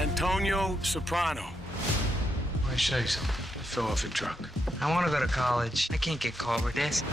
Antonio Soprano. Let me show you something. I fell off a truck. I want to go to college. I can't get caught with this.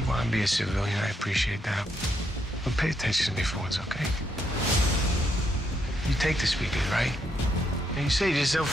You want to be a civilian, I appreciate that. But pay attention to me for once, okay? You take the speakers, right? And you say to yourself,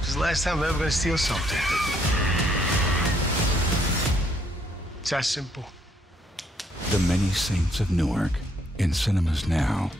this is the last time I'm ever gonna steal something. It's that simple. The Many Saints of Newark in cinemas now.